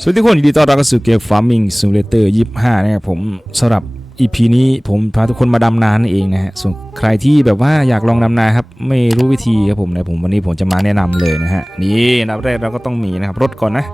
สวัสดีทุกคนยินดีต้อนรับเข้าสู่เกม Farming Simulator 25 นะครับผมสำหรับ EP นี้ผมพาทุกคนมาดำนานนเองนะฮะส่วนใครที่แบบว่าอยากลองดำนาครับไม่รู้วิธีครับผมนะผมวันนี้ผมจะมาแนะนำเลยนะฮะนี่อันดับแรกเราก็ต้องมีนะครับรถก่อนนะ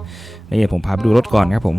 นี่ผมพาไปดูรถก่อนครับผม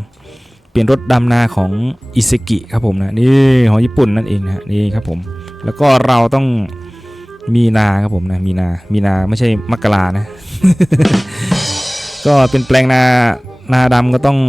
เป็นรถดำนาของอิเซกิครับผมนะนี่ของญี่ปุ่นนั่นเองนะฮะนี่ครับผม แล้วก็เราต้องมีนาครับผมนะมีนามีนาไม่ใช่มกรานะ ก็เป็นแปลงนา นาดำก็ต้อง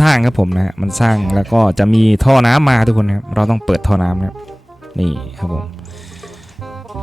สร้างครับผมนะฮะมันสร้างแล้วก็จะมีท่อน้ำมาทุกคนนะครับเราต้องเปิดท่อน้ำนะครับนี่ครับผม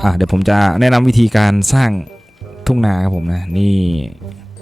อะเดี๋ยวผมจะแนะนำวิธีการสร้างทุ่งนาครับผมนะนี่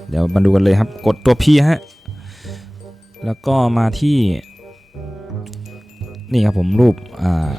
เดี๋ยวมาดูกันเลยครับ กดตัว P ฮะแล้วก็มาที่ นี่ครับผมรูปอ่า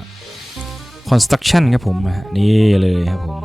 construction ครับผมนะฮะนี่เลยครับผม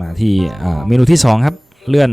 มาที่อ่าเมนูที่ 2 ครับ เลื่อน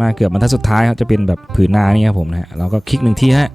มาเกือบบรรทัดสุดท้ายครับจะเป็นแบบผืนนานี่ครับผมนะฮะเราก็คลิกหนึ่งที่ฮะ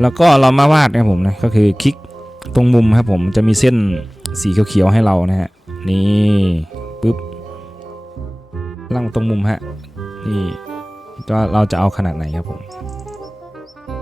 แล้วก็เรามาวาดนะครับผมนะก็คือคลิกตรงมุมครับผมจะมีเส้นสีเขียวๆให้เรานะฮะนี่ปุ๊บล่างตรงมุมฮะนี่ว่าเราจะเอาขนาดไหนครับผม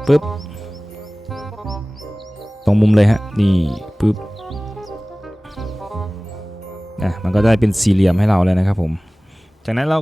ปุ๊บตรงมุมเลยฮะนี่ปุ๊บอะมันก็ได้เป็นสี่เหลี่ยมให้เราเลยนะครับผม จากนั้นเรา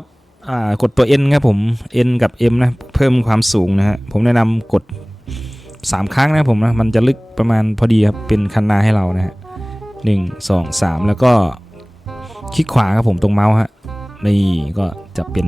กดตัว N ครับผม N กับ M นะ เพิ่มความสูงนะฮะ ผมแนะนำกด 3 ครั้งนะผมนะ มันจะลึกประมาณพอดีครับ เป็นคันนาให้เรานะฮะหนึ่งสองสามแล้วก็คลิกขวาครับผมตรงเมาส์ฮะ นี่ก็จะเป็น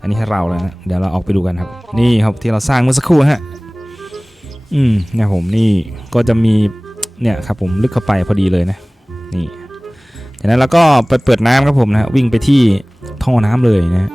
อันนี้ให้เราแล้วนะ เดี๋ยวเราออกไปดูกันครับ นี่ครับที่เราสร้างเมื่อสักครู่ฮะ อืมเนี่ยผมนี่ก็จะมีเนี่ยครับผมลึกเข้าไปพอดีเลยนะ นี่จากนั้นเราก็ไปเปิดน้ำครับผมนะฮะวิ่งไปที่ ท่อน้ำเลยนะ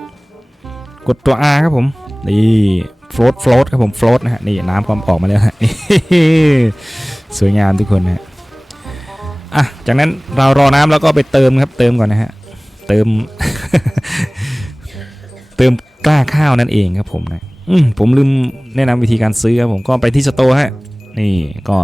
กดตัว R ครับผม นี่โฟล t โฟล t ครับผมโฟล t นะฮะ นี่น้ำความออกมาแล้วฮะสวยงามทุกคนนะฮะอะ จากนั้นเรารอน้ำแล้วก็ไปเติมครับ เติมก่อนนะฮะ เติม เติมกล้าข้าวนั่นเองครับผมนะอืมผมลืมแนะนำวิธีการซื้อครับผม ก็ไปที่สโตร์ฮะ นี่ก็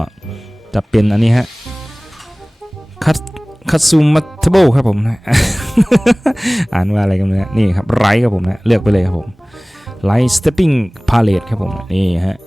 จะเป็นอันนี้ฮะ ตคัตซูมัตเทเบิลครับผมนะอ่านว่าอะไรกันเนี่ยนี่ครับไรครับผมนะเลือกไปเลยครับผมไลท์สเตปปิ้งพาเลตครับผมนี่ฮะ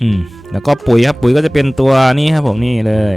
อืมแล้วก็ปุ๋ยครับปุ๋ยก็จะเป็นตัวนี้ครับผมนี่เลย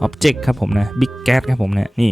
อ็อบเจกต์ครับผมนะบิ๊กแก๊สครับผมนะนี่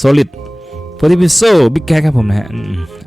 solid f o r t i f i c a l big gas ครับผมนะฮะ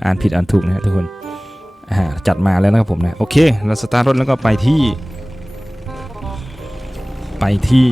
อ่านผิดอ่านถูกนะฮะทุกคนอ่าจัดมาแล้วนะครับผมนะโอเคเราสตาร์ทรถแล้วก็ไปที่ ไปที่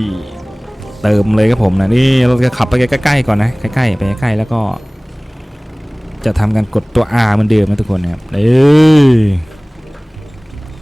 เติมเลยครับผมนะนี่เราจะขับไปใกล้ๆก่อนนะใกล้ๆไปใกล้ๆแล้วก็ จะทำการกดตัว R เหมือนเดิมนะทุกคนนะครับเอ้ย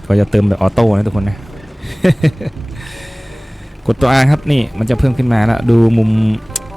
ก็จะเติมแบบออโต้นะทุกคนนะกดตัว R ครับนี่มันจะเพิ่มขึ้นมาแล้วดูมุม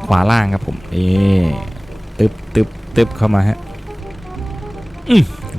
ขวาล่างครับผมเอ๊ตึบตึบตึบเข้ามาฮะ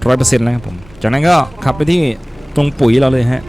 ร้อยเปอร์เซ็นต์แล้วครับผม จากนั้นก็ขับไปที่ตรงปุ๋ยเราเลยฮะ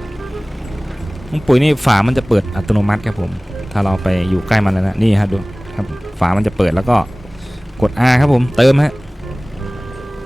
ตรงปุ๋ยนี่ฝามันจะเปิดอัตโนมัติครับผม ถ้าเราไปอยู่ใกล้มันแล้วนะนี่ฮะดูครับฝามันจะเปิดแล้วก็กด R ครับผมเติมฮะ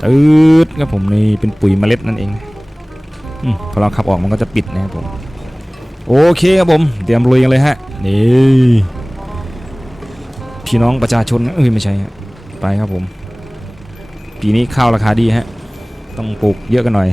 ตืดครับผมนี่เป็นปุ๋ยเมล็ดนั่นเองอพอเราขับออกมันก็จะปิดนะครับผมโอเคครับผมเตรียมลุยกันเลยฮะนี่พี่น้องประชาชนเอ้ยไม่ใช่ฮะไปครับผม ปีนี้ข้าวราคาดีฮะต้องปลูกเยอะกันหน่อย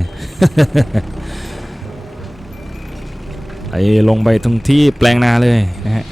ไอ้ลงไปตรงที่แปลงนาเลยนะฮะ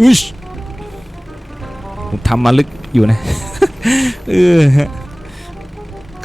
อุชผมทำมาลึกอยู่นะเออฮะ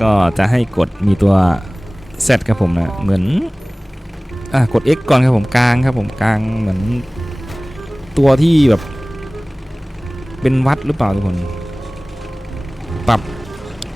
ก็จะให้กดมีตัว Z ครับผมนะเหมือนอะกด X ก่อนครับผมกลางครับผมกลางเหมือนตัวที่แบบ เป็นวัดหรือเปล่าทุกคน ปรับ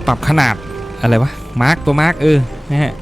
ปรับขนาดอะไรวะมาร์กตัวมาร์กเออนะฮะ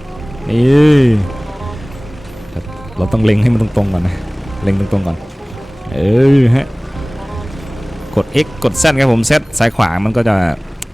นี่เราต้องเล็งให้มันตรงๆก่อนนะเล็งตรงๆก่อน เออฮะกด X กด Z ครับผม Z ซ้ายขวามันก็จะ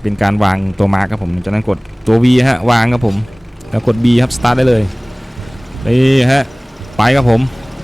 เป็นการวางตัวมาร์ครับผมจากนั้นกดตัว V ฮะวางครับผม แล้วกด B ครับสตาร์ทได้เลยนี่ฮะไปครับผม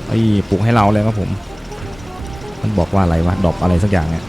ไอ้ปลุกให้เราเลยครับผม มันบอกว่าอะไรวะดอกอะไรสักอย่างเนี่ย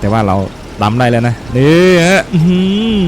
แต่ว่าเราดำได้แล้วนะนี่ฮะอื้อหือ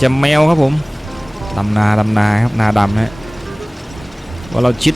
จะแมวครับผมดำนาดำนาครับนาดำฮะว่าเราชิด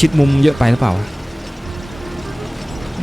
ชิดมุมเยอะไปหรือเปล่า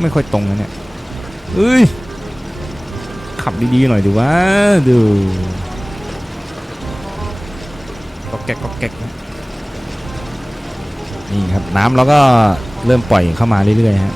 ไม่ค่อยตรงนะเนี่ยเอ้ย ขับดีๆหน่อยดูว่าดูก็แก๊กก็แก๊กนี่ครับ น้ำเราก็เริ่มปล่อยเข้ามาเรื่อยๆฮะ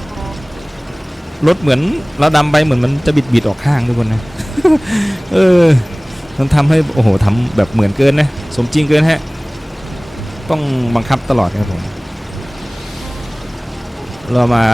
รถเหมือนเราดำไปเหมือนมันจะบิดบิดๆออกข้างทุกคนนะ เออ มันทำให้โอ้โหทำแบบเหมือนเกินนะ สมจริงเกินฮะ ต้องบังคับตลอดครับผม เรามา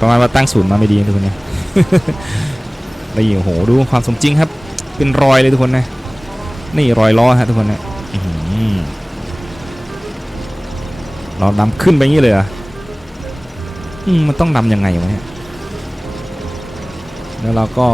ประมาณว่าตั้งศูนย์มาไม่ดีทุกคนนะนี่โอ้โหดูความสมจริงครับ เป็นรอยเลยทุกคนนะ นี่รอยล้อฮะทุกคนนะเราดำขึ้นไปงี้เลยอะมันต้องดำยังไงวะเนี่ยแล้วเราก็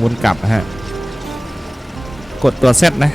วนกลับนะฮะ กดตัวเซตนะ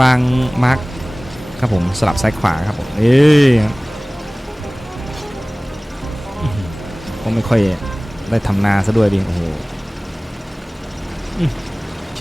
วางมาร์กครับผมสลับซ้ายขวาครับผมเก็ไม่ค่อยได้ทำนาซะด้วยดิโอ้โห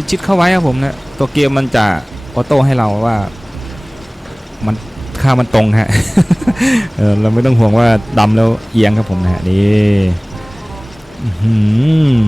ชิดๆเข้าไว้ครับผมนะตัวเกมมันจะออโต้ให้เราว่า มันค่ามันตรงฮะเออเราไม่ต้องห่วงว่าดำแล้วเอียงครับผมนะฮะนี่อื้อหือ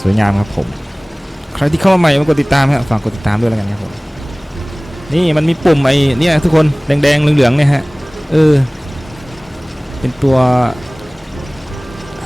สวยงามครับผม ใครที่เข้ามาใหม่มากดติดตามครับฝากกดติดตามด้วยแล้วกันครับผมนี่มันมีปุ่มไอ้เนี่ยทุกคนแดงๆเหลืองๆเนี่ยฮะเออ เป็นตัว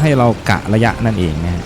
ให้เรากะระยะนั่นเองนะฮะ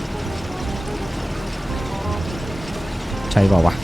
ใช่เปล่าวะ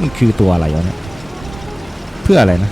มันคือตัวอะไรวะเนี่ยเพื่ออะไรนะ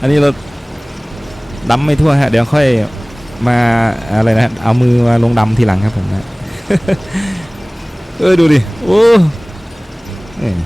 อันนี้เราดำไม่ทั่วฮะ เดี๋ยวค่อยมาอะไรนะเอามือมาลงดำทีหลังครับผมนะเออดูดิโอ้ย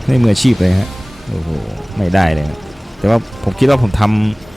ไม่มืออาชีพเลยฮะโอ้โหไม่ได้เลยฮะแต่ว่าผมคิดว่าผมทำ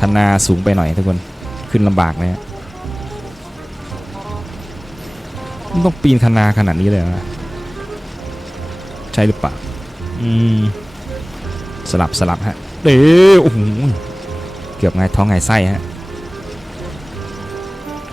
คันนาสูงไปหน่อยทุกคนขึ้นลำบากนะฮะมันต้องปีนคะนาขนาดนี้เลยนะใช่หรือเปล่าอืมสลับสลับฮะเด้อโอ้โหเกือบไงายท้องไงายไส้ฮะ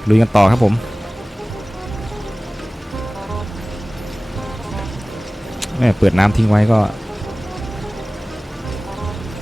ลุยกันต่อครับผมแม่เปิดน้ำทิ้งไว้ก็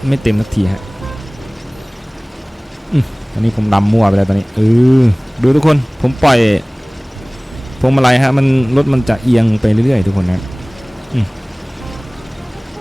ไม่เต็มสักทีฮะ ตอนนี้ผมดำมั่วไปแล้วตอนนี้เออดูทุกคนผมปล่อยพวงมาลัยฮะมันรถมันจะเอียงไปเรื่อยๆทุกคนนะอืม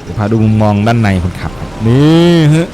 เดี๋ยวพาดูมุมมองด้านในคนขับครับ นี่ฮะ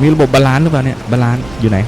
มีระบบบาลานซ์หรือเปล่าเนี่ยบาลานซ์อยู่ไหน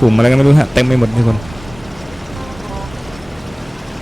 ปุ่มอะไรกันไม่รู้ฮะเต็มไปหมดทุกคน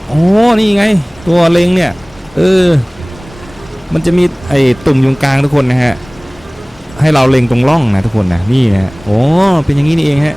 โอ้นี่ไง ตัวเล็งเนี่ย เออ มันจะมีไอ้ตุ่มอยู่กลางทุกคนนะฮะ ให้เราเล็งตรงร่องนะทุกคนนะนี่นะโอ้เป็นอย่างนี้นี่เองฮะ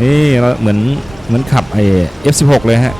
นี่เราเหมือนเหมือนขับไอ้ F16 เลยฮะ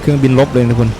เครื่องบินลบเลยทุกคน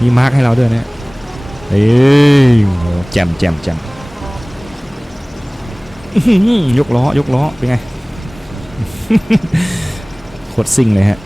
มีมาร์กให้เราด้วยนะเอ้ยโอ้โหแจมแจมแจมยกล้อยกล้อเป็นไงโคตรซิ่งเลยฮะ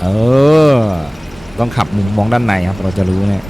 เออต้องขับมุมมองด้านในครับเราจะรู้เนี่ย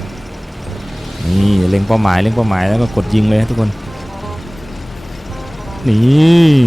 นี่เล็งเป้าหมายเล็งเป้าหมายแล้วก็กดยิงเลยฮะทุกคน นี่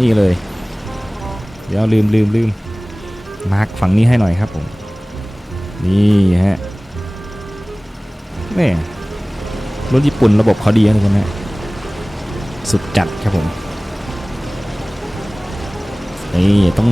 นี่เลย เดี๋ยวลืมลืมลืมมาร์กฝั่งนี้ให้หน่อยครับผม นี่ฮะแม่รถญี่ปุ่นระบบเขาดีนะทุกคนนะสุดจัดครับผม นี่ ต้อง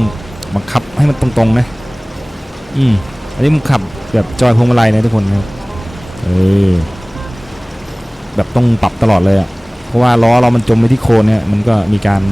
บังคับให้มันตรงๆนะ อืม อันนี้มันขับแบบจอยพวงมาลัยนะทุกคนนะครับ เออ แบบต้องปรับตลอดเลยอะ่ะเพราะว่าล้อเรามันจมไปที่โคนเนี่ยมันก็มีการ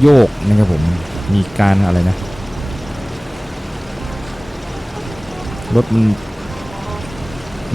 โยกนะครับผมมีการอะไรนะรถมัน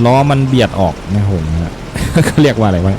ล้อมันเบียดออกนะผมนะเขาเรียกว่าอะไรวะ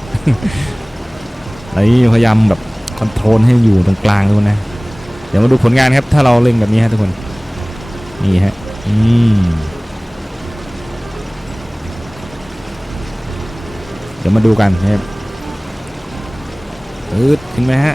ไอ้พยายามแบบคอนโทรลให้อยู่ตรงกลางทุกคนนะ เดี๋ยวมาดูผลงานครับ ถ้าเราเล็งแบบนี้ฮะทุกคน นี่ฮะ อืม ดี๋ยวมาดูกันนะครับตืดเห็นไหมฮะ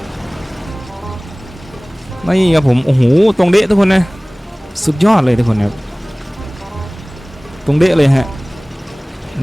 นี่ครับผมโอ้โหตรงเดะทุกคนนะ สุดยอดเลยทุกคนนะครับ ตรงเดะเลยฮะ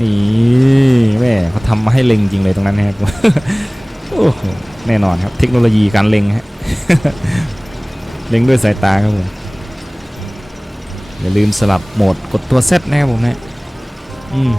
นี่แม่เขาทำมาให้เล็งจริงเลยตรงนั้นนะครับโอ้โหแน่นอนครับ เทคโนโลยีการเล็งฮะเล็งด้วยสายตาครับผมอย่าลืมสลับโหมดกดตัว Z นะครับผมนะอืม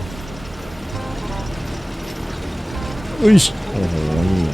อุ้ยโอ้โห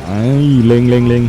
ไอ้เล็งเล็งเล็ง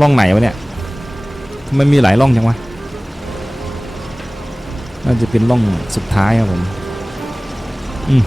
ร่องไหนวะเนี่ย มันมีหลายร่องจังวะ น่าจะเป็นร่องสุดท้ายครับผม อืม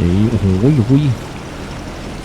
นี่โอ้โหโอ้โห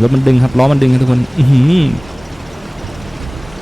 รถมันดึงครับล้อมันดึงครับทุกคนอือหือ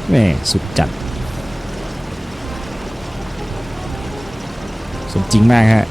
แหม่สุดจัด สมจริงมากฮะ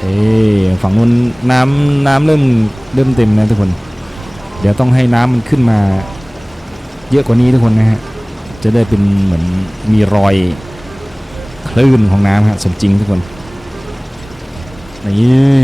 เอ้ฝั่งนู้นน้ำน้ำเริ่มเริ่มเต็มนะทุกคน เดี๋ยวต้องให้น้ำมันขึ้นมา เยอะกว่านี้ทุกคนนะฮะจะได้เป็นเหมือนมีรอยคลื่นของน้ำฮะสมจริงทุกคนนี่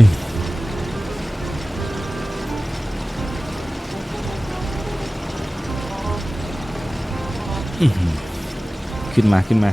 ขึ้นมาขึ้นมา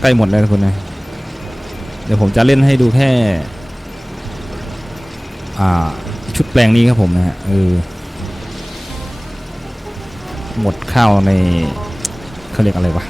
ใกล้หมดแล้วทุกคนนะเดี๋ยวผมจะเล่นให้ดูแค่ อ่า ชุดแปลงนี้ครับผมนะฮะเออหมดข้าวในเขาเรียกอะไรวะ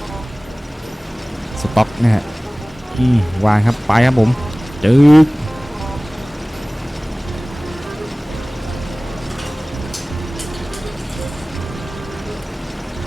สต็อกนะฮะอืมวางครับไปครับผมจึ๊ก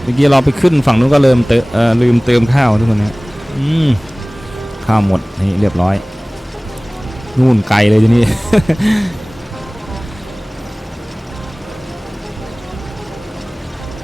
เมื่อกี้เราไปขึ้นฝั่งนู้นก็เริ่มเติมเอ่อลืมเติมข้าวทุกคนนะอืมข้าวหมดนี่เรียบร้อย นู่นไกลเลยทีนี้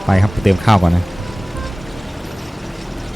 ไปครับไปเติมข้าวก่อนนะ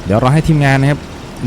เดี๋ยวเราให้ทีมงานนะครับ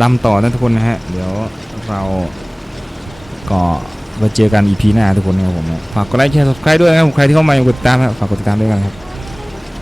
ดำต่อนะทุกคนนะฮะ เดี๋ยวเราก็มาเจอกัน EP หน้าทุกคนนะครับผมนะฝากกดไลค์แชร์ subscribe ด้วยนะครับผมใครที่เข้ามาอย่ากดติดตามนะครับฝากกดติดตามด้วยกันครับ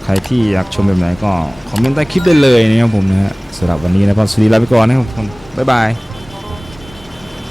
ใครที่อยากชมแบบไหนก็คอมเมนต์ใต้คลิปได้เลยนะครับผมนะฮะสำหรับวันนี้นะครับสวัสดีลาไปก่อนนะครับผมบ๊ายบาย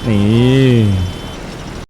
นี่